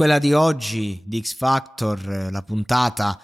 Quella di oggi, di X Factor, la puntata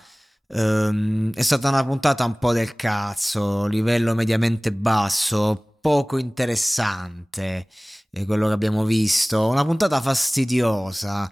Um, è stata una puntata un po' del cazzo, livello mediamente basso, poco interessante è quello che abbiamo visto, una puntata fastidiosa.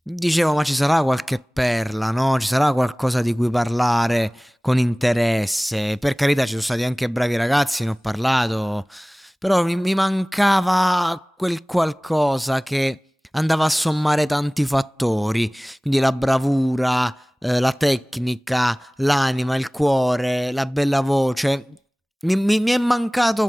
Dicevo, ma ci sarà qualche perla, no? Ci sarà qualcosa di cui parlare con interesse. Per carità, ci sono stati anche bravi ragazzi, ne ho parlato. Però mi, mi mancava quel qualcosa che andava a sommare tanti fattori. Quindi la bravura, eh, la tecnica, l'anima, il cuore, la bella voce. Mi, mi, mi, è mancato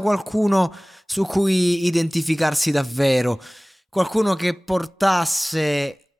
qualcuno su cui identificarsi davvero, qualcuno che portasse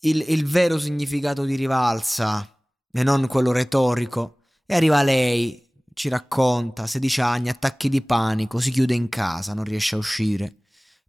il, il vero significato di rivalsa e non quello retorico. E arriva lei, ci racconta, 16 anni, attacchi di panico, si chiude in casa, non riesce a uscire.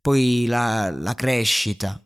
Poi la, la crescita,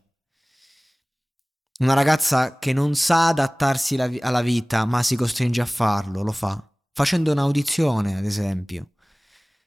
una ragazza che non sa adattarsi alla vita, ma si costringe a farlo, lo fa. Facendo un'audizione, ad esempio.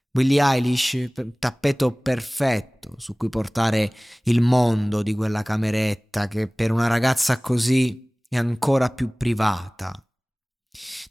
Billie Eilish, tappeto perfetto su cui portare il mondo di quella cameretta che per una ragazza così è ancora più privata.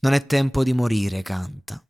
Non è tempo di morire, canta.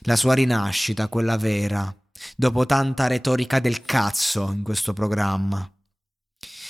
La sua rinascita, quella vera, dopo tanta retorica del cazzo in questo programma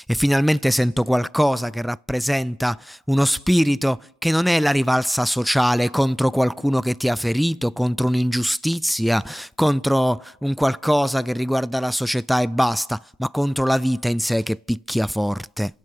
e finalmente sento qualcosa che rappresenta uno spirito che non è la rivalsa sociale contro qualcuno che ti ha ferito, contro un'ingiustizia, contro un qualcosa che riguarda la società e basta, ma contro la vita in sé che picchia forte.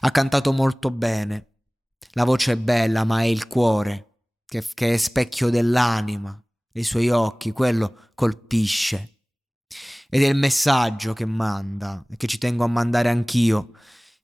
Ha cantato molto bene. La voce è bella, ma è il cuore, che, che è specchio dell'anima. I suoi occhi, quello colpisce ed è il messaggio che manda e che ci tengo a mandare anch'io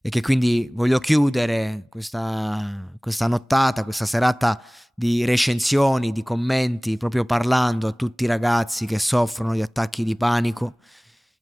e che quindi voglio chiudere questa, questa nottata, questa serata di recensioni, di commenti, proprio parlando a tutti i ragazzi che soffrono di attacchi di panico.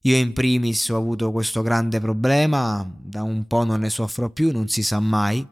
Io in primis ho avuto questo grande problema, da un po' non ne soffro più, non si sa mai.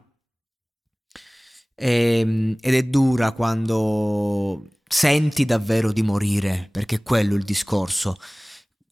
E, ehm, ed è dura quando senti davvero di morire, perché è quello il discorso.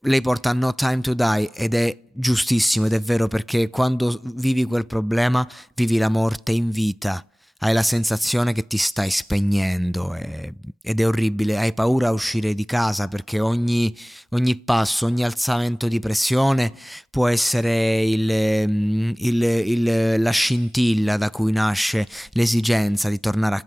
Lei porta No Time to Die ed è giustissimo ed è vero perché quando vivi quel problema vivi la morte in vita. Hai la sensazione che ti stai spegnendo e, ed è orribile, hai paura a uscire di casa perché ogni, ogni passo, ogni alzamento di pressione può essere il, il, il, la scintilla da cui nasce l'esigenza di tornare a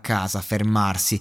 casa, fermarsi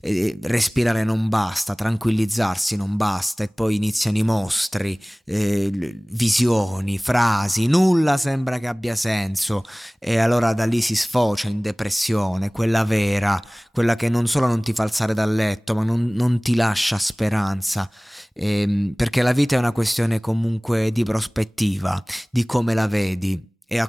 eh, respirare non basta, tranquillizzarsi non basta e poi iniziano i mostri, eh, visioni, frasi, nulla sembra che abbia senso e allora da lì si sfocia in depressione, quella vera, quella che non solo non ti fa alzare dal letto ma non, non ti lascia speranza. Eh, perché la vita è una questione comunque di prospettiva, di come la vedi. E a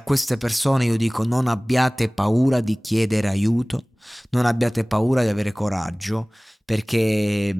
queste persone io dico non abbiate paura di chiedere aiuto Non abbiate paura di avere coraggio perché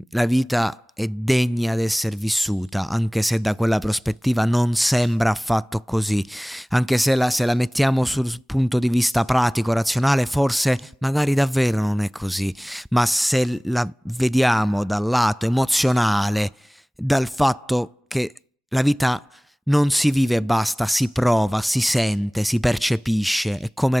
la vita è degna di essere vissuta, anche se da quella prospettiva non sembra affatto così, anche se la, se la mettiamo sul punto di vista pratico, razionale, forse magari davvero non è così, ma se la vediamo dal lato emozionale, dal fatto che la vita non si vive e basta, si prova, si sente, si percepisce, è come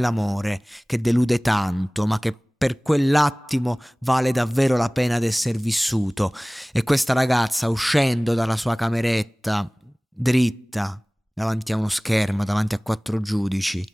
l'amore che delude tanto, ma che per quell'attimo vale davvero la pena di essere vissuto. E questa ragazza uscendo dalla sua cameretta, dritta, davanti a uno schermo, davanti a quattro giudici,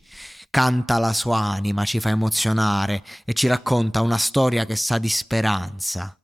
canta la sua anima, ci fa emozionare e ci racconta una storia che sa di speranza.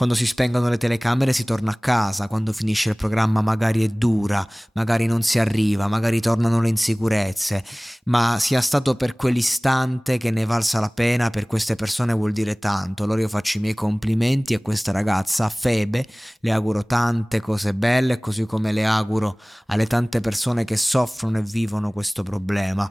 Quando si spengono le telecamere si torna a casa, quando finisce il programma magari è dura, magari non si arriva, magari tornano le insicurezze, ma sia stato per quell'istante che ne valsa la pena, per queste persone vuol dire tanto. Allora io faccio i miei complimenti a questa ragazza, a Febe, le auguro tante cose belle, così come le auguro alle tante persone che soffrono e vivono questo problema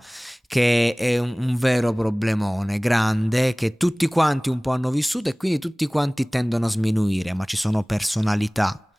che è un, vero problemone grande che tutti quanti un po' hanno vissuto e quindi tutti quanti tendono a sminuire, ma ci sono personalità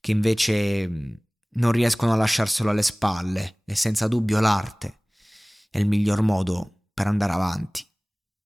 che invece mm, non riescono a lasciarselo alle spalle e senza dubbio l'arte è il miglior modo per andare avanti.